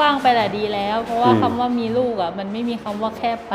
กว้างไปแหละดีแล้ว เพราะว่าอืม คำว่ามีลูกอะมันไม่มีคำว่าแคบไป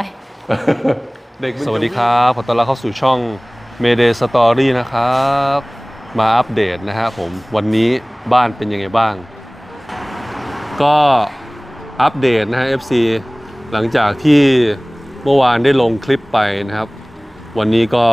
เด็กสวัสดีครับขอต้อนรับเข้าสู่ช่อง Mayday Story นะครับ มาอัปเดตนะฮะผมวันนี้บ้านเป็นยังไงบ้าง ก็อัปเดตนะฮะ FC หลังจากที่เมื่อวานได้ลงคลิปไปนะครับ วันนี้ก็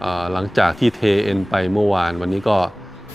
เอ่อหลังจากที่เทเอ็นไปเมื่อวาน วันนี้ก็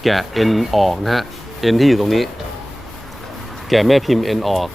แกะเอ็นออกนะฮะเอ็นที่อยู่ตรงนี้ แกะแม่พิมพ์เอ็นออก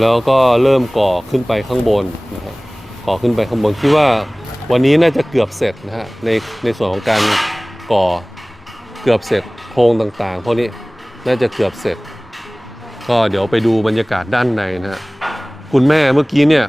แล้วก็เริ่มก่อขึ้นไปข้างบนนะครับก่อขึ้นไปข้างบนคิดว่าวันนี้น่าจะเกือบเสร็จนะฮะในในส่วนของการก่อเกือบเสร็จโครงต่างๆพวกนี้น่าจะเกือบเสร็จ ก็เดี๋ยวไปดูบรรยากาศด้านในนะฮะคุณแม่เมื่อกี้เนี่ย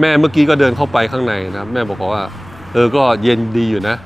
แม่เมื่อกี้ก็เดินเข้าไปข้างในนะแม่บอกว่า เออก็เย็นดีอยู่นะ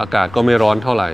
อากาศก็ไม่ร้อนเท่าไหร่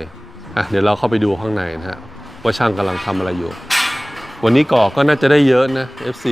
อะเดี๋ยวเราเข้าไปดูข้างในนะฮะว่าช่างกำลังทำอะไรอยู่ วันนี้ก่อก็น่าจะได้เยอะนะ FC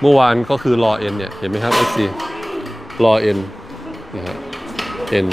เมื่อวานก็คือรอเอ็นเนี่ยเห็นไหมครับ FC รอเอ็นนะฮะเอ็น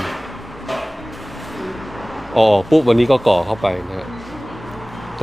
ออกปุ๊บวันนี้ก็ก่อเข้าไปนะฮะ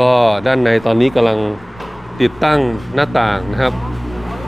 ก็ด้านในตอนนี้กำลังติดตั้งหน้าต่างนะครับ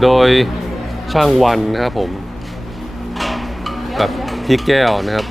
โดยช่างวันนะครับผม กับพี่แก้วนะครับ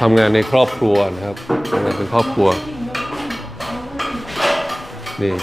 ทำงานในครอบครัวนะครับทำงานเป็นครอบครัว นี่น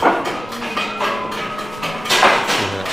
ะฮะ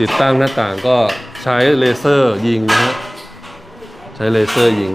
ติดตั้งหน้าต่างก็ใช้เลเซอร์ยิงนะฮะ ใช้เลเซอร์ยิง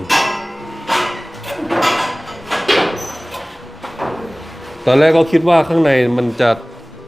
ตอนแรกก็คิดว่าข้างในมันจะ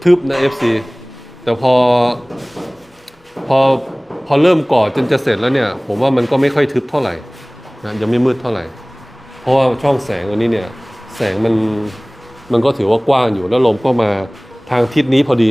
ทึบนะ FC แต่พอ พอ พอเริ่มก่อจนจะเสร็จแล้วเนี่ย ผมว่ามันก็ไม่ค่อยทึบเท่าไหร่นะยังไม่มืดเท่าไหร่ เพราะว่าช่องแสงตัวนี้เนี่ย แสงมัน มันก็ถือว่ากว้างอยู่แล้วลมก็มาทางทิศนี้พอดี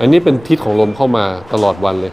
อันนี้เป็นทิศของลมเข้ามาตลอดวันเลย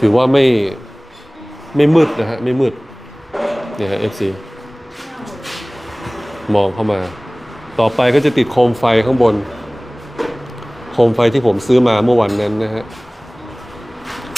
ถือว่าไม่ไม่มืดนะฮะไม่มืดเนี่ยฮะ FC มองเข้ามา ต่อไปก็จะติดโคมไฟข้างบน โคมไฟที่ผมซื้อมาเมื่อวันนั้นนะฮะ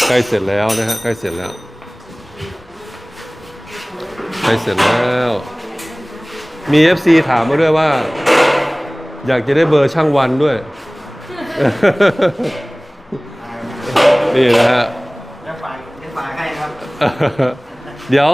ใกล้เสร็จแล้วนะฮะใกล้เสร็จแล้วใกล้เสร็จแล้ว มี FC ถามมาด้วยว่า อยากจะได้เบอร์ช่างวันด้วย นี่นะฮะ จะฝากจะฝากให้ครับ เดี๋ยว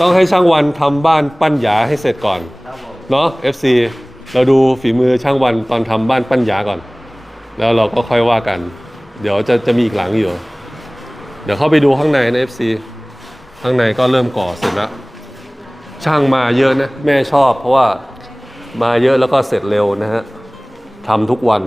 ต้องให้ช่างวันทำบ้านปั้นหยาให้เสร็จก่อน ครับผม เนาะ FC เราดูฝีมือช่างวันตอนทำบ้านปั้นหยาก่อน แล้วเราก็ค่อยว่ากัน เดี๋ยวจะจะมีอีกหลังอยู่ เดี๋ยวเข้าไปดูข้างในนะ FC ข้างในก็เริ่มก่อเสร็จแล้ว ช่างมาเยอะนะ แม่ชอบเพราะว่ามาเยอะแล้วก็เสร็จเร็วนะฮะทำทุกวัน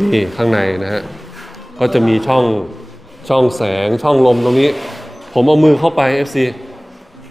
นี่ข้างในนะฮะ ก็จะมีช่องช่องแสงช่องลมตรงนี้ ผมเอามือเข้าไป FC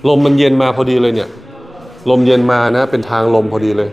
ลมมันเย็นมาพอดีเลยเนี่ย ลมเย็นมานะ เป็นทางลมพอดีเลย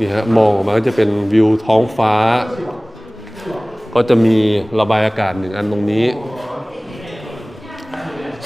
นี่ฮะมองออกมาก็จะเป็นวิวท้องฟ้า ก็จะมีระบายอากาศหนึ่งอันตรงนี้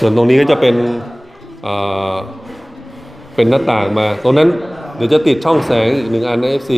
ส่วนตรงนี้ก็จะเป็นเป็นหน้าต่างมา ตรงนั้นเดี๋ยวจะติดช่องแสงอีกหนึ่งอันนะ FC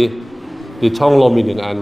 ติดช่องลมอีกหนึ่งอัน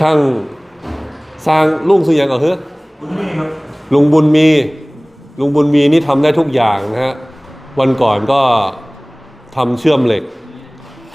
ช่างสร้างลุงสุยังก่อเฮ้บุญมีครับลุงบุญมี ลุงบุญมีนี่ทำได้ทุกอย่างนะฮะ วันก่อนก็ทำเชื่อมเหล็ก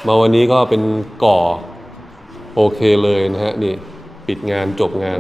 มาวันนี้ก็เป็นก่อ โอเคเลยนะฮะ นี่ ปิดงานจบงาน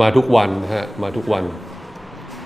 มาทุกวันนะฮะมาทุกวัน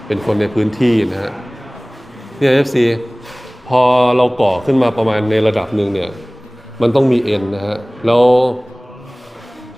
เป็นคนในพื้นที่นะฮะเนี่ย FC พอเราก่อขึ้นมาประมาณในระดับหนึ่งเนี่ย มันต้องมีเอ็นนะฮะแล้ว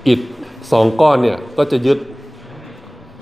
อิฐสองก้อนเนี่ยก็จะยึด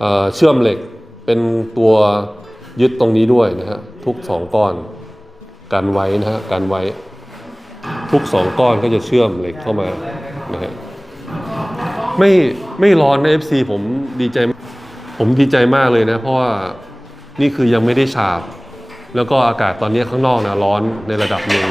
เเชื่อมเหล็กเป็นตัวยึดตรงนี้ด้วยนะฮะทุกสองก้อนกันไว้นะฮะกันไว้ ทุกสองก้อนก็จะเชื่อมเหล็กเข้ามานะฮะ ไม่ไม่ร้อนนะ FC ผมดีใจ ผมดีใจมากเลยนะ เพราะว่านี่คือยังไม่ได้ฉาบ แล้วก็อากาศตอนนี้ข้างนอกนะร้อนในระดับหนึ่ง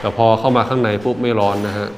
แต่พอเข้ามาข้างในปุ๊บไม่ร้อนนะฮะ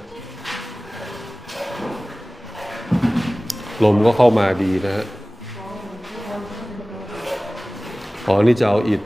ลมก็เข้ามาดีนะฮะอ๋อนี่จะเอาอิฐ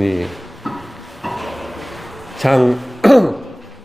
นี่ ช่าง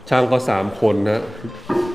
ช่างก็สามคนนะ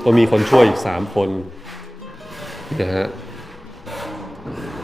ก็มีคนช่วยอีกสามคนนะฮะ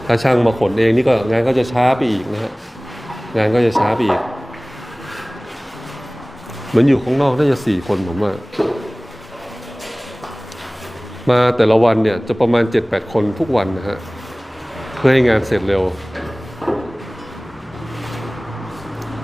ถ้าช่างมาขนเองนี่ก็งานก็จะช้าไปอีกนะฮะงานก็จะช้าไปอีก เหมือนอยู่ข้างนอกน่าจะสี่คนผมว่ามาแต่ละวันเนี่ยจะประมาณ 7-8 คนทุกวันนะฮะ เพื่อให้งานเสร็จเร็ว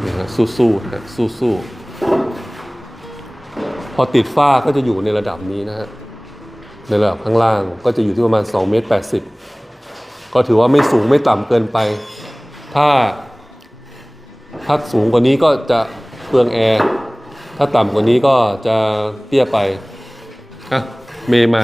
นี่ฮะสู้ๆฮะสู้ๆ พอติดฝ้าก็จะอยู่ในระดับนี้นะฮะในระดับข้างล่างก็จะอยู่ที่ประมาณ2เมตร80 ก็ถือว่าไม่สูงไม่ต่ำเกินไป ถ้า ถ้าสูงกว่านี้ก็จะเปลืองแอร์ ถ้าต่ำกว่านี้ก็จะเตี้ยไปอะเมย์มา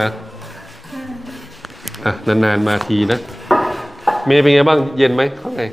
อะนานๆมาทีนะ เมย์เป็นไงบ้างเย็นไหมข้างใน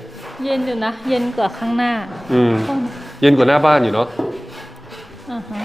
เย็นอยู่นะ เย็นกว่าข้างหน้า อืม เย็นกว่าหน้าบ้านอยู่เนาะอ่าฮะ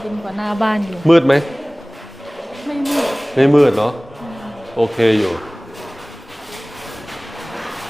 เย็นกว่าหน้าบ้านอยู่ มืดไหม ไม่มืด ไม่มืดเนาะโอเคอยู่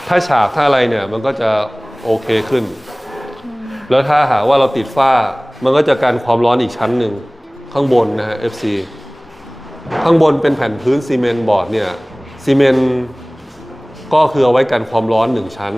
ถ้าฉากถ้าอะไรเนี่ยมันก็จะโอเคขึ้น แล้วถ้าหากว่าเราติดฝ้า มันก็จะการความร้อนอีกชั้นหนึ่งข้างบนนะฮะ FC ข้างบนเป็นแผ่นพื้นซีเมนต์บอร์ดเนี่ยซีเมนต์ก็คือเอาไว้กันความร้อนหนึ่งชั้น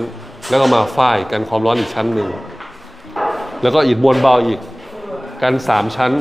แล้วก็มาฝ้ายกันความร้อนอีกชั้นหนึ่ง แล้วก็อิฐมวลเบาอีก กันสามชั้น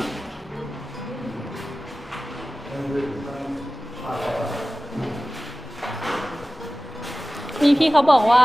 มีพี่เขาบอกว่า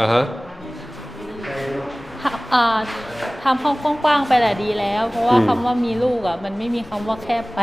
อ่าฮะทำอ่าทำห้องกว้างๆไปแหละดีแล้ว เพราะว่าอืม คำว่ามีลูกอะ มันไม่มีคำว่าแคบไป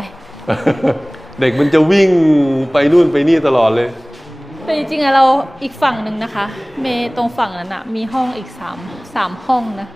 เด็กมันจะวิ่งไปนู่นไปนี่ตลอดเลย แต่จริงๆอะเราอีกฝั่งหนึ่งนะคะ เมย์ตรงฝั่งนั้นอะมีห้องอีกสามสามห้องนะ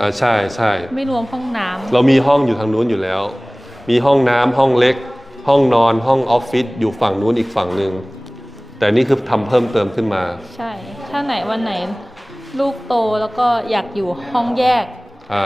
อ่าใช่ใช่ไม่รวมห้องน้ำเรามีห้องอยู่ทางนู้นอยู่แล้ว มีห้องน้ำห้องเล็ก ห้องนอนห้องออฟฟิศอยู่ฝั่งนู้นอีกฝั่งหนึ่งแต่นี่คือทำเพิ่มเติมขึ้นมา ใช่ ถ้าไหนวันไหนลูกโตแล้วก็อยากอยู่ห้องแยก อ่า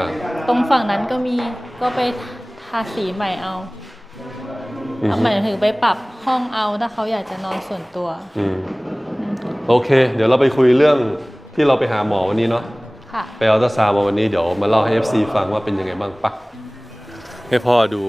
ตรงฝั่งนั้นก็มีก็ไปทาสีใหม่เอาอืม หมายถึงไปปรับห้องเอาถ้าเขาอยากจะนอนส่วนตัว อืม โอเค เดี๋ยวเราไปคุยเรื่องที่เราไปหาหมอวันนี้เนาะ ค่ะ ไปอัลตราซาวด์มาวันนี้เดี๋ยวมาเล่าให้ FC ฟังว่าเป็นยังไงบ้างปะให้พ่อดู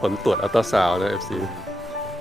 ผลตรวจอัลตราซาวด์นะ FC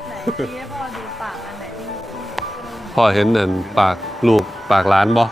ไหนที่ให้พ่อดูปากอันไหนที่พ่อเห็นนั่นปากลูกปากล้านบ่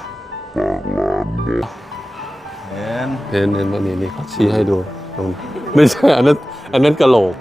เห็นเห็นเห็นว่านี่นี่เขาชี้ให้ดูตรงไม่ใช่อันนั้นอันนั้นกระโหลก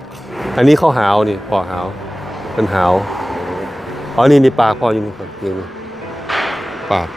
อันนี้เขาหาวนี่พ่อหาวเป็นหาวอ๋อนี่นี่ปากพ่ออยู่นี่ครับนี่นี่ปาก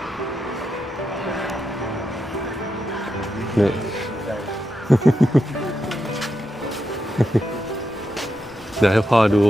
นี่ เดี๋ยวให้พ่อดู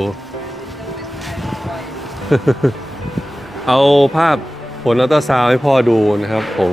เอาภาพผลอัลตราซาวให้พ่อดูนะครับ ผม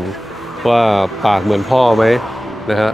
ว่าปากเหมือนพ่อไหมนะฮะ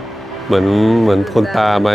เหมือนเหมือนคนตาไหม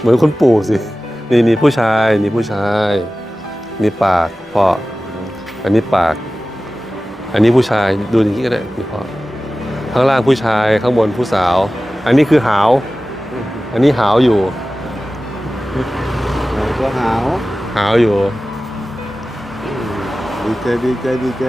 เหมือนคุณปู่สิ นี่นี่ผู้ชายนี่ผู้ชาย นี่ปากพ่อ อันนี้ปาก อันนี้ผู้ชายดูอย่างนี้ก็ได้นี่พ่อ ข้างล่างผู้ชายข้างบนผู้สาว อันนี้คือหาว อันนี้หาวอยู่เราก็หาว หาวอยู่ ดีใจดีใจดีใจ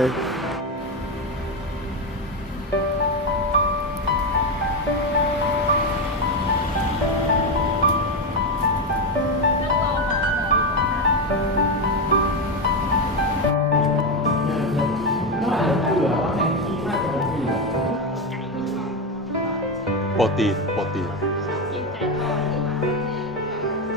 পতির পতিরা